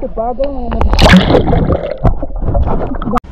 the bar going on. Do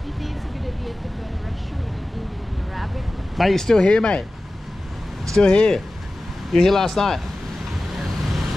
you think it's a good idea to go to a restaurant and eat in Arabic? Mate, you still here, mate? Still here? You were here last night?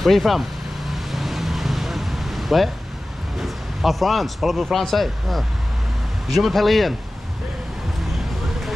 Where are you from? Where? Oh, France. Parlez-vous français? Oh. Eh? Ah. Je m'appelle Ian.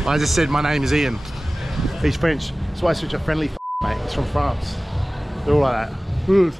I just said my name is Ian. He's French. That's why I switch a friendly f- mate. He's from France. They're all like that. I'm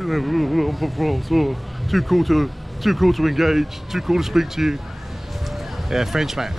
from France. Oh, too cool to, too cool to engage. Too cool to speak to you. Yeah, French, mate.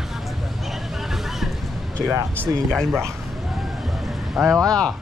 Check it out, slinging game, bro. Hey, how are ya?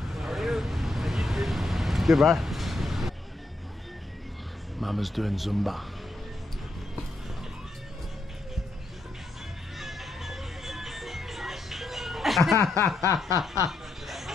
Good, bro. Mama's doing Zumba.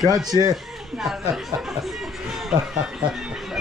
gotcha.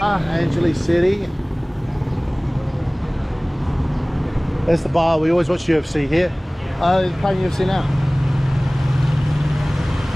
ah, Angeles City. There's the bar. We always watch UFC here. Uh, playing UFC now.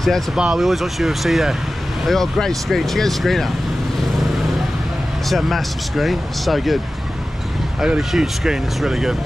See, that's the bar. We always watch UFC there. They got a great screen. Check out the screen out. It's a massive screen. It's so good. I got a huge screen. It's really good.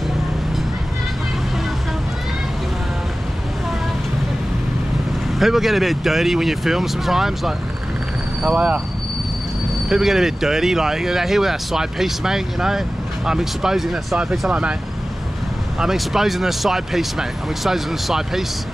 People get a bit dirty when you film sometimes. Like, how are ya? People get a bit dirty. Like, they're here with that side piece, mate. You know, I'm exposing that side piece. I'm like, mate. I'm exposing the side piece, mate. I'm exposing the side piece.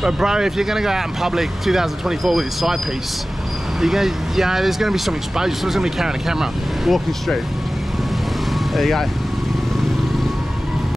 But bro, if you're gonna go out in public 2024 with your side piece, you're gonna, yeah, there's gonna be some exposure. Someone's gonna be carrying a camera, walking straight. There you go.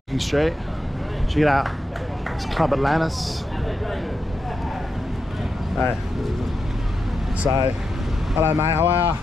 Walking straight. Check it out. It's Club Atlantis. Hey. So, hello mate, how are you?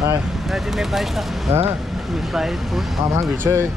Hey. Ready me buy stuff? Huh? You? I'm hungry too.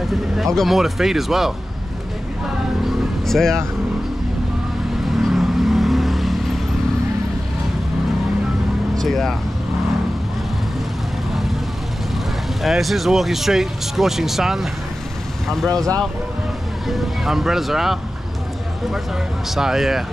I've got more to feed as well. See ya. Check it out. Uh, this is the walking street, scorching sun. Umbrellas out. Umbrellas are out. So yeah.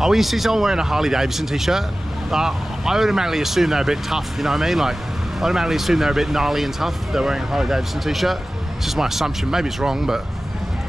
Oh, when you see someone wearing a Harley Davidson t-shirt, uh, I automatically assume they're a bit tough. You know what I mean? Like, I automatically assume they're a bit gnarly and tough. They're wearing a Harley Davidson t-shirt. It's just my assumption. Maybe it's wrong, but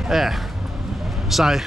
yeah. So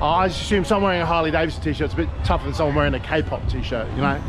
I assume someone wearing a Harley Davidson t-shirt's a bit tougher than someone wearing a K-pop t-shirt. You know?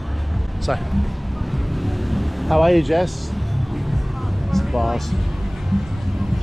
So, how are you, Jess? It's class.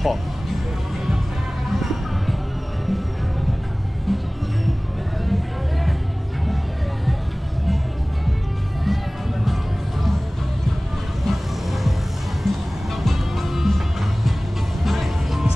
Hot.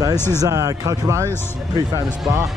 So this is uh, Kokomo's, pretty famous bar.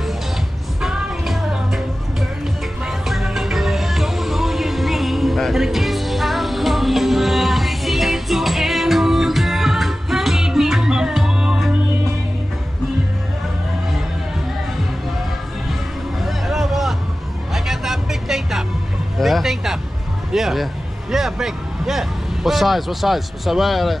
What size? What size? Where?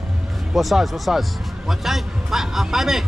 What size? What size? What size? Five, uh, five big.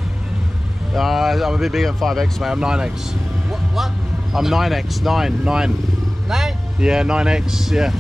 Uh, I'm a bit bigger than 5X, mate. I'm 9X. What? What? I'm 9X. 9. 9. Nine? Yeah, 9X. Yeah.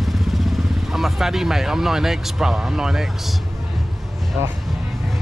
I'm a fatty, mate. I'm 9X, brother. I'm 9X. Oh,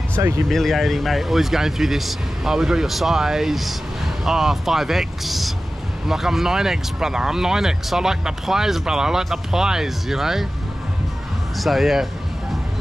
so humiliating, mate. Always going through this. Oh, we got your size. Oh, 5X. I'm like, I'm 9X, brother. I'm 9X. I like the pies, brother. I like the pies, you know? So, yeah.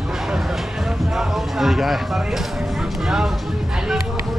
There you go.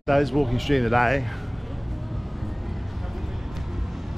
Those walking street today.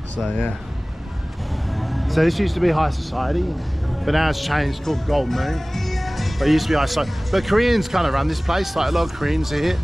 So, yeah. So this used to be high society, but now it's changed, it's called Gold Moon. But it used to be high society. But Koreans kind of run this place, like a lot of Koreans are here.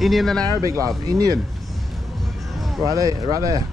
Indian and Arabic, love, Indian. Right there, right there.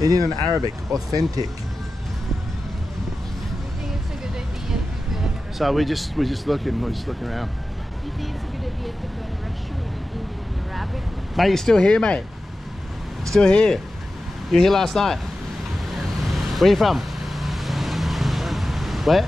Indian and Arabic, authentic. So we're just we're just looking, we're just looking around. Do you think it's a good idea to go to a restaurant and eat in Arabic? Mate, you still here, mate? Still here? You were here last night? Where are you from? Where?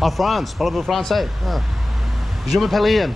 Oh, France. Parlez-vous français? Oh. Je m'appelle Ian.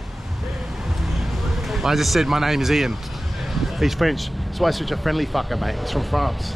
I just said my name is Ian. He's French. That's why he's such a friendly fucker, mate. He's from France.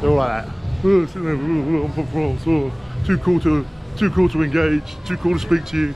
They're all like that. It's, I'm from France. Oh, too cool to, too cool to engage. Too cool to speak to you.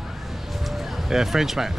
Yeah, French mate.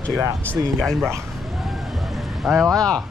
Check it out, slinging game, bro. Hey, how are ya?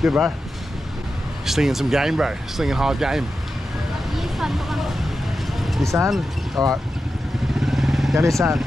Good, bro. Slinging some game, bro. Slinging hard game. Nissan? Alright. Go Nissan.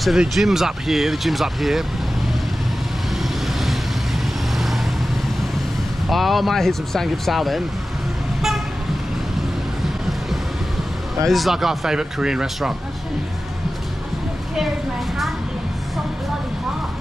So the gym's up here, the gym's up here. Oh, I might hit some Samgyupsal then. Uh, this is like our favourite Korean restaurant. carried my hat in. It's so bloody hot.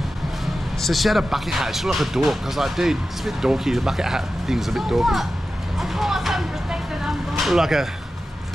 So she had a bucket hat, she looked like a dork. Because I was like, dude, it's a bit dorky, the bucket hat thing's a bit dorky. I'm protected. I'm going. Look like a,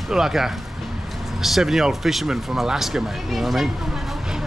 look like a seven-year-old fisherman from Alaska, mate. You know what I mean? Gentlemen, open the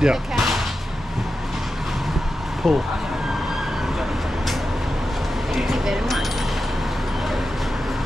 door. Yeah. Pull. You very much.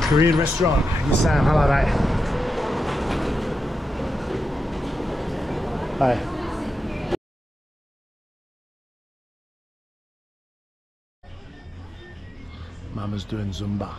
Korean restaurant. You Sam, hello mate. Hi. Mama's doing Zumba.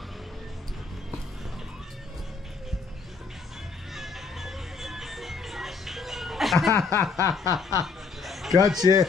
gotcha.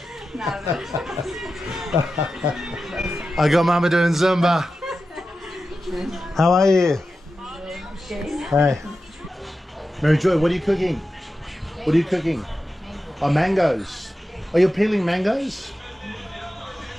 I got Mama doing Zumba. How are you? Hey. Mary Joy, what are you cooking? What are you cooking? Oh, mangoes. Are you peeling mangoes?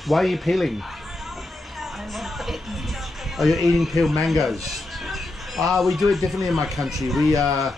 Why are you peeling? Are you eating peeled mangoes? Ah, we do it differently in my country. We uh,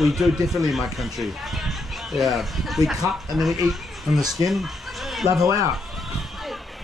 we do it differently in my country. Yeah, we cut and then we eat from the skin. Her out.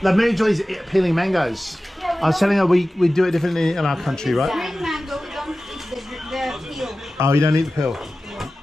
Love Mary Joy's e- peeling mangoes. I was telling her we, we do it differently in our country, right? Green mango, we don't eat the, the peel. Oh, you don't eat the peel.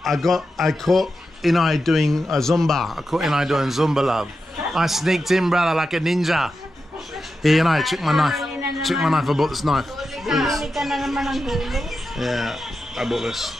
I got, I caught Inai doing a Zumba. I caught Inai doing Zumba love. I sneaked in, brother, like a ninja. Here, Inai, check my knife. Check my knife. I bought this knife. Bumili ka na naman ng hulo. Yeah, I bought this.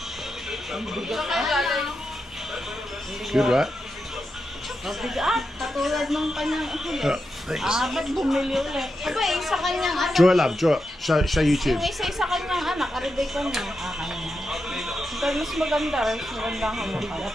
Good, right? Mabigat. Katulad nung kanyang hulo. Yeah. Ah, ba't bumili ulit? Aba, eh, sa kanyang anak. Draw love. Draw it. Show, show YouTube. Yung isa sa kanyang anak, ariday ko niya. Ah, kanya. Pero mas maganda, mas maganda ang hamukat.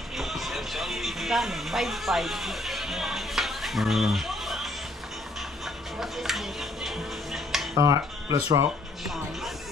Gano? 5-5. All right, let's roll.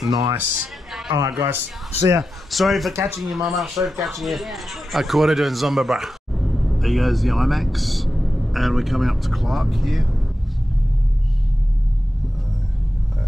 Nice. All right, guys. See ya. Sorry for catching you, Mama. Sorry for catching you. I caught her doing Zumba, bro. There goes the IMAX, and we're coming up to Clark here. Uh,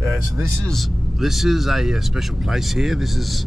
Yeah, so this is this is a, uh special place here. This is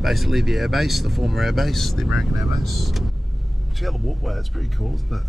basically the airbase, the former airbase, the American airbase. Check out the walkway. It's pretty cool, isn't it?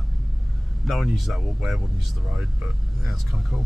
No one uses that walkway. Everyone uses the road, but yeah, it's kind of cool.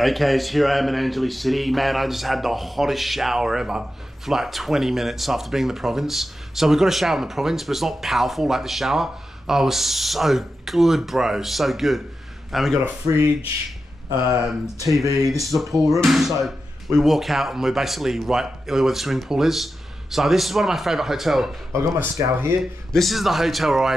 Okay, so here I am in Angeles City. Man, I just had the hottest shower ever for like 20 minutes after being in the province. So we've got a shower in the province, but it's not powerful like the shower. Oh, was so good, bro. So good. And we got a fridge, um, TV. This is a pool room. So we walk out and we're basically right where the swimming pool is. So this is one of my favorite hotels. I've got my scale here. This is the hotel where I,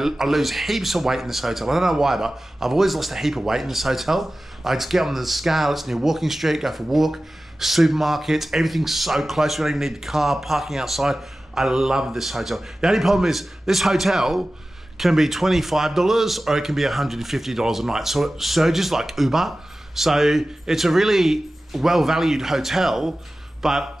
I lose heaps of weight in this hotel. I don't know why, but I've always lost a heap of weight in this hotel. I just get on the scale, it's near Walking Street, go for a walk, supermarkets, everything's so close, we don't even need the car, parking outside. I love this hotel. The only problem is this hotel can be $25 or it can be $150 a night. So it surges like Uber. So it's a really well valued hotel, but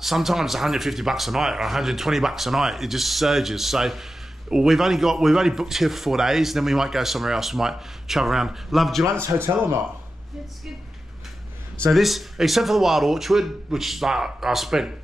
sometimes 150 bucks a night or 120 bucks a night, it just surges. So we've only got, we've only booked here for four days, then we might go somewhere else, we might travel around. Love, do you like this hotel or not? It's good. So this, except for the Wild Orchid, which uh, I spent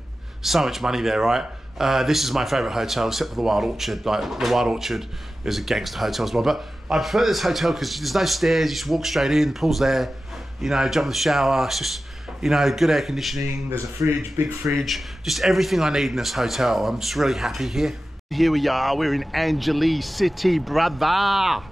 so much money there, right? Uh, this is my favourite hotel, except for the Wild Orchid. Like the Wild Orchid is a gangster hotel as well, but I prefer this hotel because there's no stairs. You just walk straight in. Pool's there. You know, jump in the shower. It's just you know, good air conditioning. There's a fridge, big fridge. Just everything I need in this hotel. I'm just really happy here. Here we are. We're in Angeles City, brother.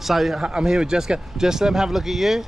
So I'm here with Jessica. Jessica, let me have a look at you. I need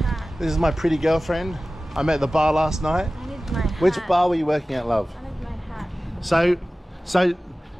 my hat. This is my pretty girlfriend. I met at the bar last night. I need my hat. Which bar were you working at, love? I need my hat. So, so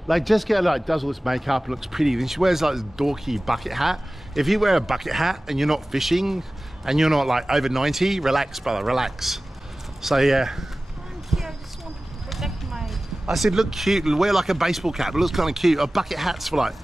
Like Jessica like does all this makeup and looks pretty. Then she wears like this dorky bucket hat. If you wear a bucket hat and you're not fishing and you're not like over 90, relax, brother, relax. So yeah. Here. I just want to protect my. I said, look cute, wear like a baseball cap. It looks kind of cute. A bucket hat's for like,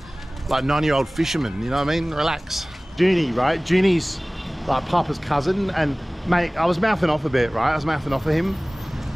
like nine-year-old fishermen. You know what I mean? Relax. Junie, right? Junie's like Papa's cousin, and mate, I was mouthing off a bit, right? I was mouthing off at him,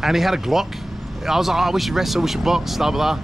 and he had a Glock. I was like, oh, we should wrestle, we should box, blah blah. blah.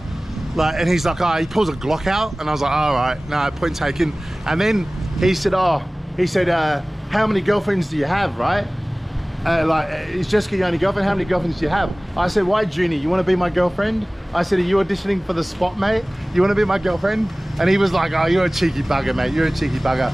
Like, and he's like, oh, he pulls a Glock out, and I was like, all right, no, point taken. And then he said, oh, he said, uh, how many girlfriends do you have, right? uh, like, uh, is Jessica your only girlfriend? How many girlfriends do you have? I said, why Junie? You want to be my girlfriend? I said, are you auditioning for the spot, mate? You want to be my girlfriend? And he was like, oh, you're a cheeky bugger, mate. You're a cheeky bugger.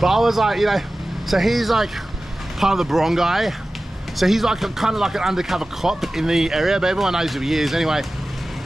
But I was like, you know, so he's like part of the Barangay. So he's like a, kind of like an undercover cop in the area, but everyone knows who he is. Anyway,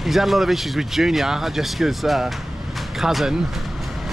he's had a lot of issues with Junior, Jessica's uh, cousin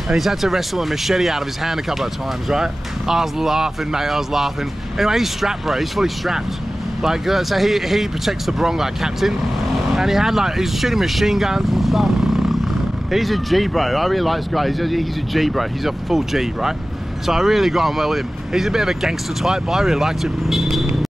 and he's had to wrestle a machete out of his hand a couple of times, right? I was laughing, mate, I was laughing. Anyway, he's strapped, bro, he's fully strapped. Like, uh, so he, he protects the Barangay captain, and he had like, he's shooting machine guns and stuff. He's a G, bro. I really like this guy. He's a, he's a G, bro. He's a full G, right? So I really got on well with him. He's a bit of a gangster type, but I really liked him.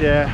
Yeah.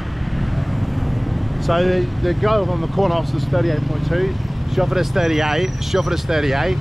So the, the girl on the corner officer's 38.2. She offered us 38. She offered us 38.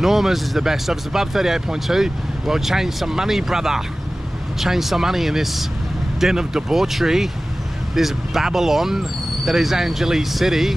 Norma's is the best. So if it's above 38.2, well, change some money, brother. Change some money in this den of debauchery, this Babylon that is Angeles City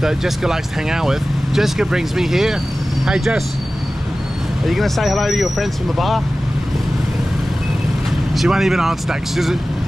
that Jessica likes to hang out with. Jessica brings me here. Hey, Jess, are you going to say hello to your friends from the bar? She won't even answer that because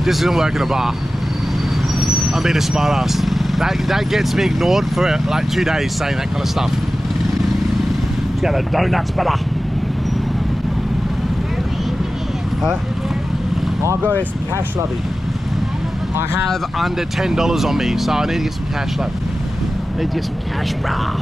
this isn't working a bar. I'm being a smart ass. That, that gets me ignored for like two days saying that kind of stuff. She's got a donuts butter. Huh? I'll go get some cash, lovey. I have under $10 on me, so I need to get some cash, love. I need to get some cash, brah.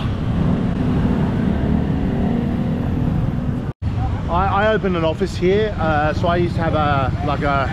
I, I opened an office here, uh, so I used to have a like a,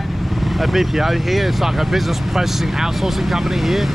a BPO here. It's like a business processing outsourcing company here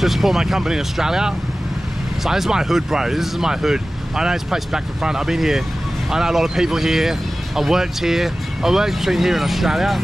to support my company in Australia. So this is my hood, bro. This is my hood. I know this place back to front. I've been here. I know a lot of people here. I worked here. I worked between here and Australia.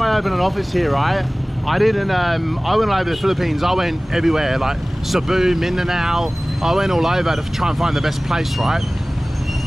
I opened an office here, right? I didn't, um, I went all over the Philippines. I went everywhere, like Cebu, Mindanao. I went all over to try and find the best place, right?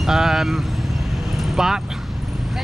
Um, but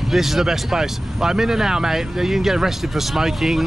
this is the best place. Like Mindanao, mate, you can get arrested for smoking,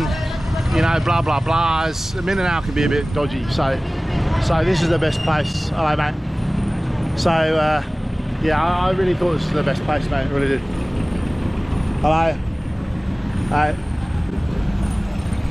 you know, blah, blah, blahs. Mindanao can be a bit dodgy. So, so this is the best place. All right, mate. So, uh, yeah, I, I really thought this was the best place, mate. I really did. Hello. Hi.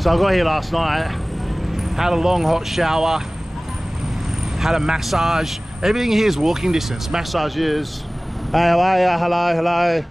So I got here last night, had a long hot shower, had a massage. Everything here is walking distance. Massages. Hey, how are you? Hello, hello.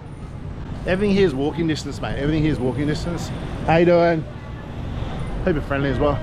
Everything here is walking distance, mate. Everything here is walking distance. How you doing? People friendly as well.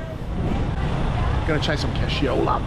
Gonna chase some cassiola,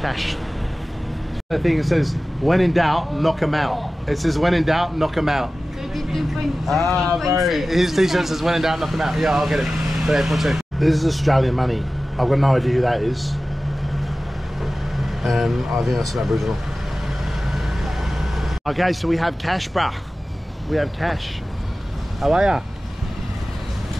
Cash. The thing that says, when in doubt, knock them out. It says, when in doubt, knock them out. Ah, bro. His t-shirt says, when in doubt, knock them out. Yeah, I'll get it. 38.2. This is Australian money. I've got no idea who that is. And I think that's an Aboriginal. Okay, so we have cash, bruh. We have cash. How are ya?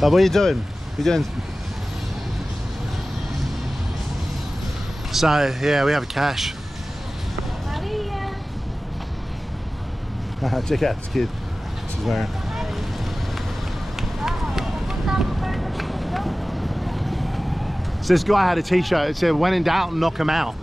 But what are you doing? What are you doing? So, yeah, we have a cash. Check out this kid. She's wearing. So this guy had a t-shirt. It said, when in doubt, knock him out.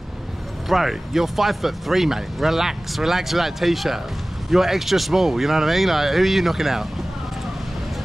Bro, you're five foot three, mate. Relax, relax with that t-shirt. You're extra small, you know what I mean? Like, who are you knocking out?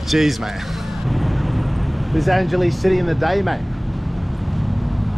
Jeez, mate. This is Angeles City in the day, mate.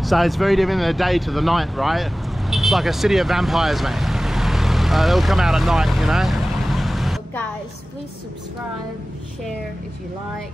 So it's very different in the day to the night, right? It's like a city of vampires, mate. Uh, they'll come out at night, you know? Guys, please subscribe, share if you like,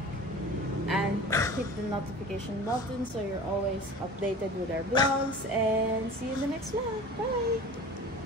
and hit the notification button so you're always updated with our vlogs. And see you in the next one. Bye!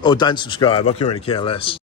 Or don't subscribe, I can really care less.